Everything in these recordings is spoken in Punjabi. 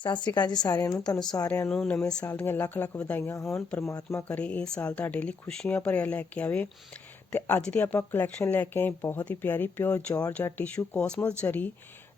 ਸਤਿ ਸ਼੍ਰੀ ਅਕਾਲ ਜੀ ਸਾਰਿਆਂ ਨੂੰ। ਤੁਹਾਨੂੰ ਸਾਰਿਆਂ ਨੂੰ ਨਵੇਂ ਸਾਲ ਦੀਆਂ ਲੱਖ ਲੱਖ ਵਧਾਈਆਂ ਹੋਣ। ਪ੍ਰਮਾਤਮਾ ਕਰੇ ਇਹ ਸਾਲ ਤੁਹਾਡੇ ਲਈ ਖੁਸ਼ੀਆਂ ਭਰਿਆ ਲੈ ਕੇ ਆਵੇ। ਤੇ ਅੱਜ ਦੀ ਆਪਾਂ ਕਲੈਕਸ਼ਨ ਲੈ ਕੇ ਆਏ ਬਹੁਤ ਹੀ ਪਿਆਰੀ ਪਿਓਰ ਜਾਰਜ ਟਿਸ਼ੂ ਕੋਸਮੋਸ ਜਰੀ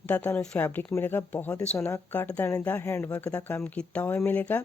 ਦਾ ਤੁਹਾਨੂੰ ਫੈਬਰਿਕ ਮਿਲੇਗਾ। ਬਹੁਤ ਹੀ ਸੋਹਣਾ ਕੱਟ ਦਾਣੇ ਦਾ ਹੈਂਡਵਰਕ ਦਾ ਕੰਮ ਕੀਤਾ ਹੋਇਆ ਮਿਲੇਗਾ।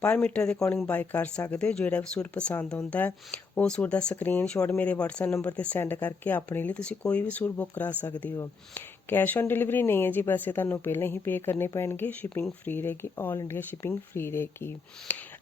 ਪਰ ਮੀਟਰ ਦੇ ਅਕੋਰਡਿੰਗ ਬਾਈ ਕਰ ਸਕਦੇ ਹੋ। ਜਿਹੜਾ ਵੀ ਸੂਟ ਪਸੰਦ ਆਉਂਦਾ ਹੈ, ਉਹ ਸੂਟ ਦਾ ਸਕਰੀਨਸ਼ਾਟ ਮੇਰੇ WhatsApp ਨੰਬਰ ਤੇ ਸੈਂਡ ਕਰਕੇ ਆਪਣੇ ਲਈ ਤੁਸੀਂ ਕੋਈ ਵੀ ਸੂਟ ਬੁੱਕ ਕਰਾ ਸਕਦੇ ਹੋ। ਕੈਸ਼ ਔਨ ਡਿਲੀਵਰੀ ਨਹੀਂ ਹੈ ਜੀ ਪੈਸੇ ਤੁਹਾਨੂੰ ਪਹਿਲਾਂ ਹੀ ਪੇ ਕਰਨੇ ਪੈਣਗੇ ਸ਼ਿਪਿੰਗ ਫ੍ਰੀ ਰਹੇਗੀ 올 ਇੰਡੀਆ ਸ਼ਿਪਿੰਗ ਫ੍ਰੀ ਰਹੇਗੀ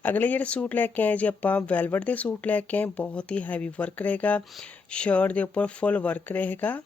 ਅਗਲੇ ਜਿਹੜੇ ਸੂਟ ਲੈ ਕੇ ਆਏ ਜੀ ਆਪਾਂ ਵੈਲਵਟ ਦੇ ਸੂਟ ਲੈ ਕੇ ਆਏ ਬਹੁਤ ਹੀ ਹੈਵੀ ਵਰਕ ਰਹੇਗਾ ਸ਼ਰਟ ਦੇ ਉੱਪਰ ਫੁੱਲ ਵਰਕ ਰਹੇਗਾ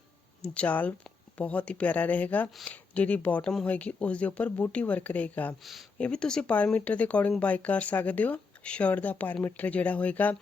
ਜਾਲ ਬਹੁਤ ਹੀ ਪਿਆਰਾ ਰਹੇਗਾ ਜਿਹੜੀ ਬਾਟਮ ਹੋਏਗੀ ਉਸ ਦੇ ਉੱਪਰ ਬੂਟੀ ਵਰਕ ਰਹੇਗਾ ਇਹ ਵੀ ਤੁਸੀਂ ਪਰ ਮੀਟਰ ਦੇ ਅਕੋਰਡਿੰਗ ਬਾਈ ਕਰ ਸਕਦੇ ਹੋ ਸ਼ਰਟ ਦਾ ਪਰ ਮੀਟਰ ਜਿਹੜਾ ਹੋਏਗਾ,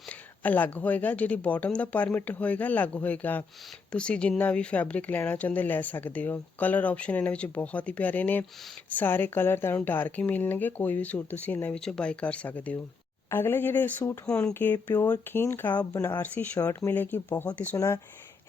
ਅਲੱਗ ਹੋਏਗਾ ਜਿਹੜੀ ਬਾਟਮ ਦਾ ਪਰ ਮੀਟਰ ਹੋਏਗਾ, ਅਲੱਗ ਹੋਏਗਾ। ਤੁਸੀਂ ਜਿੰਨਾ ਵੀ ਫੈਬਰਿਕ ਲੈਣਾ ਚਾਹੁੰਦੇ ਲੈ ਸਕਦੇ ਹੋ। ਕਲਰ ਆਪਸ਼ਨ ਇਹਨਾਂ ਵਿੱਚ ਬਹੁਤ ਹੀ ਪਿਆਰੇ ਨੇ। ਸਾਰੇ ਕਲਰ ਤੁਹਾਨੂੰ ਡਾਰਕ ਹੀ ਮਿਲਣਗੇ, ਕੋਈ ਵੀ ਸੂਟ ਤੁਸੀਂ ਇਹਨਾਂ ਵਿੱਚੋਂ ਬਾਈ ਕਰ ਸਕਦੇ ਹੋ। ਅਗਲੇ ਜਿਹੜੇ ਸੂਟ ਹੋਣਗੇ ਪਿਓਰ ਖੀਨ ਕਾਬ ਬਨਾਰਸੀ ਸ਼ਰਟ ਮਿਲੇਗੀ, ਬਹੁਤ ਹੀ ਸੋਹਣਾ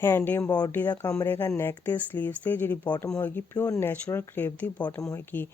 ਹੈਂਡ ਐਮਬੋਡੀ ਦਾ ਕੰਮ ਰਹੇਗਾ ਨੈਕ ਤੇ 슬ੀਵਸ ਤੇ, ਜਿਹੜੀ ਬਾਟਮ ਹੋਏਗੀ ਪਿਓਰ ਨੈਚੁਰਲ ਕਰੇਪ ਦੀ ਬਾਟਮ ਹੋਏਗੀ।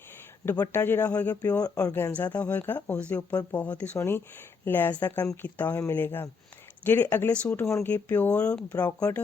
ਦੁਪੱਟਾ ਜਿਹੜਾ ਹੋਏਗਾ ਪਿਓਰ ਔਰਗੈਂਜ਼ਾ ਦਾ ਹੋਏਗਾ ਉਸ ਦੇ ਉੱਪਰ ਬਹੁਤ ਹੀ ਸੋਹਣੀ ਲੈਸ ਦਾ ਕੰਮ ਕੀਤਾ ਹੋਇਆ ਮਿਲੇਗਾ। ਜਿਹੜੇ ਅਗਲੇ ਸੂਟ ਹੋਣਗੇ ਪਿਓਰ ਬ੍ਰੋਕਟ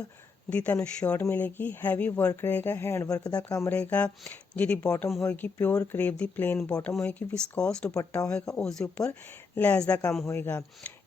ਦੀ ਤੁਹਾਨੂੰ ਸ਼ਰਟ ਮਿਲੇਗੀ ਹੈਵੀ ਵਰਕ ਰਹੇਗਾ ਹੈਂਡ ਵਰਕ ਦਾ ਕੰਮ ਰਹੇਗਾ, ਜਿਹਦੀ ਬਾਟਮ ਹੋਏਗੀ ਪਿਓਰ ਕਰੇਪ ਦੀ ਪਲੇਨ ਬਾਟਮ ਹੋਏਗੀ ਵਿਸਕੋਸ ਦੁਪੱਟਾ ਹੋਏਗਾ ਉਸ ਦੇ ਉੱਪਰ ਲੈਸ ਦਾ ਕੰਮ ਹੋਏਗਾ।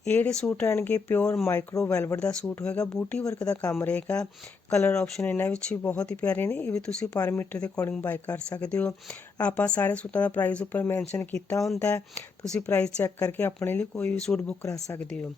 ਇਹ ਜਿਹੜੇ ਸੂਟ ਰਹਿਣਗੇ ਪਿਓਰ ਮਾਈਕਰੋ ਵੈਲਵਟ ਦਾ ਸੂਟ ਹੋਏਗਾ ਬੂਟੀ ਵਰਕ ਦਾ ਕੰਮ ਰਹੇਗਾ। ਕਲਰ ਆਪਸ਼ਨ ਇਹਨਾਂ ਵਿੱਚ ਵੀ ਬਹੁਤ ਹੀ ਪਿਆਰੇ ਨੇ, ਇਹ ਵੀ ਤੁਸੀਂ ਪਰ ਮੀਟਰ ਦੇ ਅਕੋਰਡਿੰਗ ਬਾਈ ਕਰ ਸਕਦੇ ਹੋ। ਆਪਾਂ ਸਾਰੇ ਸੂਟਾਂ ਦਾ ਪ੍ਰਾਈਸ ਉੱਪਰ ਮੈਂਸ਼ਨ ਕੀਤਾ ਹੁੰਦਾ ਹੈ, ਤੁਸੀਂ ਪ੍ਰਾਈਸ ਚੈੱਕ ਕਰਕੇ ਆਪਣੇ ਲਈ ਕੋਈ ਵੀ ਸੂਟ ਬੁੱਕ ਕਰਾ ਸਕਦੇ ਹੋ।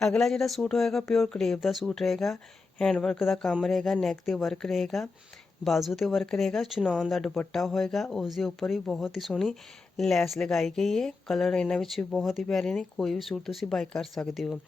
ਅਗਲਾ ਜਿਹੜਾ ਸੂਟ ਹੋਏਗਾ ਪਿਓਰ ਕਰੇਪ ਦਾ ਸੂਟ ਰਹੇਗਾ ਹੈਂਡ ਵਰਕ ਦਾ ਕੰਮ ਰਹੇਗਾ ਨੈਕ ਤੇ ਵਰਕ ਰਹੇਗਾ। ਬਾਜ਼ੂ ਤੇ ਵਰਕ ਰਹੇਗਾ ਚੁਨੌਨ ਦਾ ਦੁਪੱਟਾ ਹੋਏਗਾ ਉਸ ਦੇ ਉੱਪਰ ਵੀ ਬਹੁਤ ਹੀ ਸੋਹਣੀ ਲੈਸ ਲਗਾਈ ਗਈ ਹੈ ਕਲਰ ਇਹਨਾਂ ਵਿੱਚ ਵੀ ਬਹੁਤ ਹੀ ਪਿਆਰੇ ਨੇ, ਕੋਈ ਵੀ ਸੂਟ ਤੁਸੀਂ ਬਾਈ ਕਰ ਸਕਦੇ ਹੋ।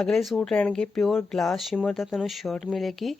ਅਗਲੇ ਸੂਟ ਰਹਿਣਗੇ ਪਿਓਰ ਗਲਾਸ ਸ਼ਿਮਰ ਦਾ, ਤੁਹਾਨੂੰ ਸ਼ਰਟ ਮਿਲੇਗੀ,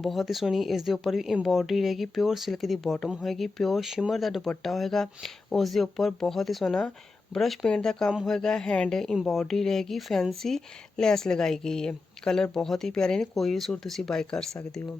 ਬਹੁਤ ਹੀ ਸੋਹਣੀ ਇਸ ਦੇ ਉੱਪਰ ਵੀ ਐਮਬੋਡਰੀ ਰਹੇਗੀ, ਪਿਓਰ ਸਿਲਕ ਦੀ ਬਾਟਮ ਹੋਏਗੀ, ਪਿਓਰ ਸ਼ਿਮਰ ਦਾ ਦੁਪੱਟਾ ਹੋਏਗਾ ਉਸ ਦੇ ਉੱਪਰ ਬਹੁਤ ਹੀ ਸੋਹਣਾ ਬ੍ਰਸ਼ ਪੇਂਟ ਦਾ ਕੰਮ ਹੋਏਗਾ, ਹੈਂਡ ਐਮਬੋਡਰੀ ਰਹੇਗੀ ਫੈਂਸੀ ਲੈਸ ਲਗਾਈ ਗਈ ਹੈ। ਕਲਰ ਬਹੁਤ ਹੀ ਪਿਆਰੇ ਨੇ, ਕੋਈ ਵੀ ਸੂਟ ਤੁਸੀਂ ਬਾਈ ਕਰ ਸਕਦੇ ਹੋ।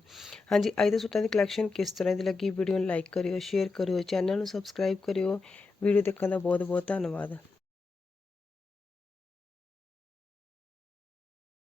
ਹਾਂਜੀ, ਅੱਜ ਦੇ ਸੂਟਾਂ ਦੀ ਕਲੈਕਸ਼ਨ ਕਿਸ ਤਰ੍ਹਾਂ ਦੀ ਲੱਗੀ? ਵੀਡੀਓ ਨੂੰ ਲਾਈਕ ਕਰਿਓ ਸ਼ੇਅਰ ਕਰਿਓ ਚੈਨਲ ਨੂੰ ਸਬਸਕ੍ਰਾਈਬ ਕਰਿਓ। ਵੀਡੀਓ ਦੇਖਣ ਦਾ ਬਹੁਤ ਬਹੁਤ ਧੰਨਵਾਦ।